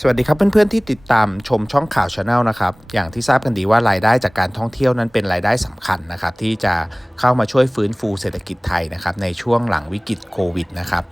สวัสดีครับเพื่อนๆที่ติดตามชมช่องข่าวชาแนลนะครับอย่างที่ทราบกันดีว่ารายได้จากการท่องเที่ยวนั้นเป็นรายได้สำคัญนะครับที่จะเข้ามาช่วยฟื้นฟูเศรษฐกิจไทยนะครับในช่วงหลังวิกฤตโควิดนะครับ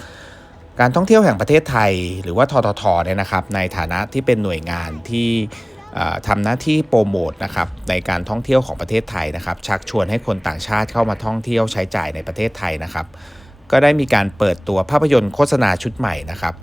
การท่องเที่ยวแห่งประเทศไทย หรือว่าทททเนี่ยนะครับในฐานะที่เป็นหน่วยงานที่เอ่อทำหน้าที่โปรโมทนะครับในการท่องเที่ยวของประเทศไทยนะครับชักชวนให้คนต่างชาติเข้ามาท่องเที่ยวใช้จ่ายในประเทศไทยนะครับก็ได้มีการเปิดตัวภาพยนตร์โฆษณาชุดใหม่นะครับ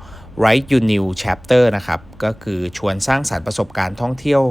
Write You New Chapter นะครับ ก็คือชวนสร้างสารรค์ประสบการณ์ท่องเที่ยว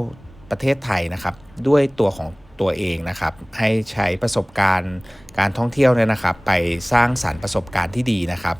ประเทศไทยนะครับ ด้วยตัวของตัวเองนะครับ ให้ใช้ประสบการณ์การท่องเที่ยวเนี่ยนะครับ ไปสร้างสารรค์ประสบการณ์ที่ดีนะครับ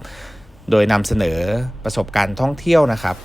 โดยนำเสนอประสบการณ์ท่องเที่ยวนะครับ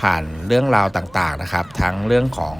ผ่านเรื่องราวต่างๆนะครับ ทั้งเรื่องของ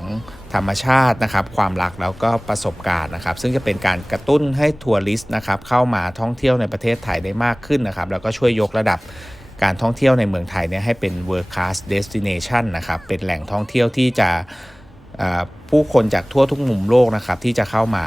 ธรรมชาตินะครับ ความรักแล้วก็ประสบการณ์นะครับ ซึ่งจะเป็นการกระตุ้นให้ทัวริสต์นะครับเข้ามาท่องเที่ยวในประเทศไทยได้มากขึ้นนะครับ แล้วก็ช่วยยกระดับ การท่องเที่ยวในเมืองไทยเนี่ยให้เป็น world class destination นะครับ เป็นแหล่งท่องเที่ยวที่จะผู้คนจากทั่วทุกมุมโลกนะครับ ที่จะเข้ามา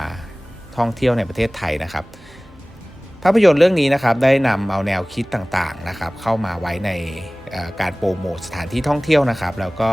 ท่องเที่ยวในประเทศไทยนะครับ ภาพยนตร์เรื่องนี้นะครับได้นำเอาแนวคิดต่างๆนะครับ เข้ามาไว้ในการโปรโมทสถานที่ท่องเที่ยวนะครับ แล้วก็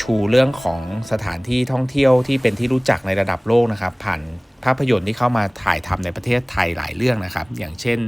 ชูเรื่องของสถานที่ท่องเที่ยวที่เป็นที่รู้จักในระดับโลกนะครับ ผ่าน ภาพยนตร์ที่เข้ามาถ่ายทำในประเทศไทยหลายเรื่องนะครับ อย่างเช่น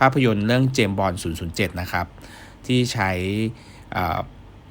ภาพยนตร์เรื่องเจมบอล007 นะครับ ที่ใช้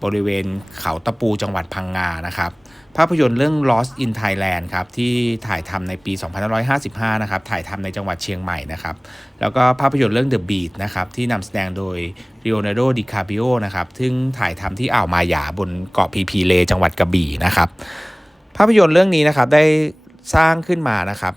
บริเวณเขาตะปูจังหวัดพังงานะครับ ภาพยนตร์เรื่อง Lost in Thailand ครับที่ถ่ายทำในปี 2555 นะครับ ถ่ายทำในจังหวัดเชียงใหม่นะครับ แล้วก็ภาพยนตร์เรื่อง The Beat นะครับ ที่นำแสดงโดย Leonardo DiCaprio นะครับ ซึ่งถ่ายทำที่อ่าวมาหยาบนเกาะพีพีเลจังหวัดกระบี่นะครับ ภาพยนตร์เรื่องนี้นะครับได้สร้างขึ้นมานะครับ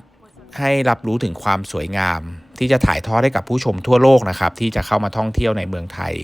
ให้รับรู้ถึงความสวยงาม ที่จะถ่ายทอดให้กับผู้ชมทั่วโลกนะครับ ที่จะเข้ามาท่องเที่ยวในเมืองไทย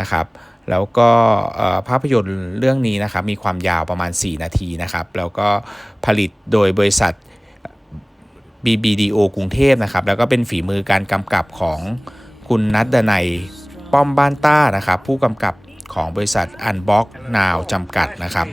นะครับ แล้วก็ภาพยนตร์เรื่องนี้นะครับ มีความยาวประมาณ 4 นาทีนะครับ แล้วก็ผลิตโดยบริษัท BBDO กรุงเทพนะครับ แล้วก็เป็นฝีมือการกำกับของคุณนัดดนัยป้อมบ้านต้านะครับ ผู้กำกับของบริษัท Unbox Now จำกัดนะครับ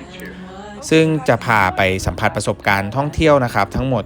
ซึ่งจะพาไปสัมผัสประสบการณ์ท่องเที่ยวนะครับ ทั้งหมด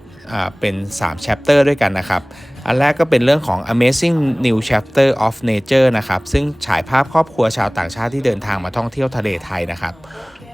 เป็น3 chapter ด้วยกันนะครับ อันแรกก็เป็นเรื่องของ Amazing New Chapter of Nature นะครับ ซึ่งฉายภาพครอบครัวชาวต่างชาติที่เดินทางมาท่องเที่ยวทะเลไทยนะครับ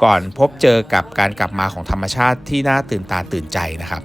ก่อนพบเจอกับการกลับมาของธรรมชาติที่น่าตื่นตาตื่นใจนะครับ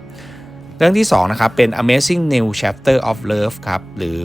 เรื่องที่2นะครับเป็น Amazing New Chapter of Love ครับหรือ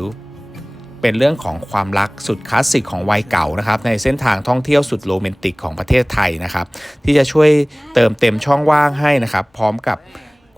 เป็นเรื่องของความรักสุดคลาสสิกของวัยเก่านะครับ ในเส้นทางท่องเที่ยวสุดโรแมนติกของประเทศไทยนะครับ ที่จะช่วยเติมเต็มช่องว่างให้นะครับ พร้อมกับ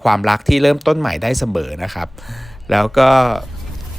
ความรักที่เริ่มต้นใหม่ได้เสมอนะครับ แล้วก็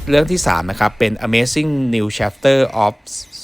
เรื่องที่3นะครับเป็น Amazing New Chapter of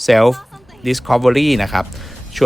Self Discovery นะครับ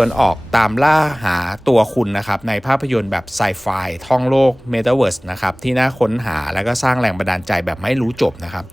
วนออกตามล่าหาตัวคุณนะครับในภาพยนตร์แบบไซไฟท่องโลก Metaverse นะครับที่น่าค้นหาและก็สร้างแรงบันดาลใจแบบไม่รู้จบนะครับ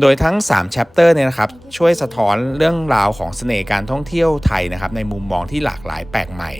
โดยทั้ง3 chapter เนี่ยนะครับช่วยสะท้อนเรื่องราวของเสน่ห์การท่องเที่ยวไทยนะครับในมุมมองที่หลากหลายแปลกใหม่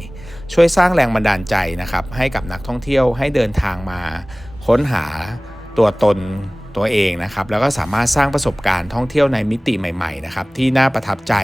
ช่วยสร้างแรงบันดาลใจนะครับให้กับนักท่องเที่ยวให้เดินทางมาค้นหาตัวตนตัวเองนะครับแล้วก็สามารถสร้างประสบการณ์ท่องเที่ยวในมิติใหม่ๆนะครับที่น่าประทับใจ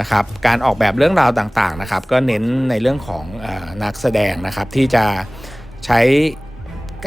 นะครับการออกแบบเรื่องราวต่างๆนะครับ ก็เน้นในเรื่องของอนักแสดงนะครับที่จะใช้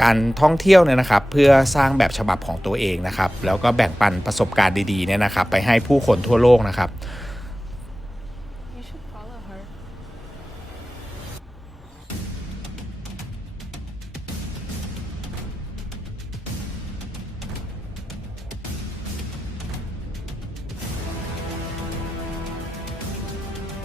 การท่องเที่ยวเนี่ยนะครับ เพื่อสร้างแบบฉบับของตัวเองนะครับ แล้วก็แบ่งปันประสบการณ์ดีๆเนี่ยนะครับ ไปให้ผู้คนทั่วโลกนะครับ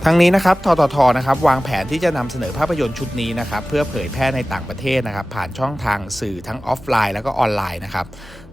ทั้งนี้นะครับ ททท นะครับ วางแผนที่จะนำเสนอภาพยนตร์ชุดนี้นะครับ เพื่อเผยแพร่ในต่างประเทศนะครับ ผ่านช่องทางสื่อทั้งออฟไลน์แล้วก็ออนไลน์นะครับ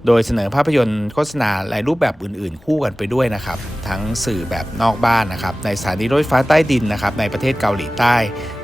โดยเสนอภาพยนตร์โฆษณาหลายรูปแบบอื่นๆ คู่กันไปด้วยนะครับ ทั้งสื่อแบบนอกบ้านนะครับ ในสถานีรถไฟฟ้าใต้ดินนะครับ ในประเทศเกาหลีใต้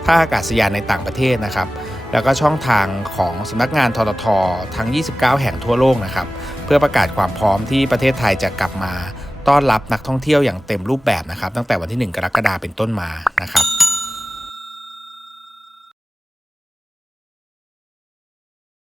ท่าอากาศยานในต่างประเทศนะครับ แล้วก็ช่องทางของสำนักงานททท ทั้ง 29 แห่งทั่วโลกนะครับ เพื่อประกาศความพร้อมที่ประเทศไทยจะกลับมา ต้อนรับนักท่องเที่ยวอย่างเต็มรูปแบบนะครับ ตั้งแต่วันที่ 1 กรกฎาคมเป็นต้นมานะครับ